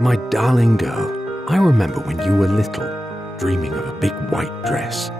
My darling girl, I remember when you were little, dreaming of a big white dress.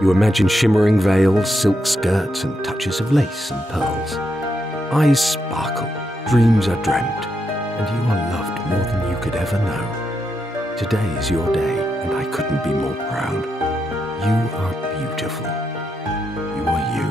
You imagine shimmering veils, silk skirts, and touches of lace and pearls. Eyes sparkle, dreams are dreamt, and you are loved more than you could ever know. Today is your day, and I couldn't be more proud. You are beautiful. You are you.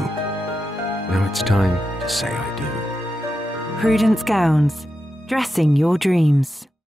Now it's time to say I do. Prudence Gowns, dressing your dreams.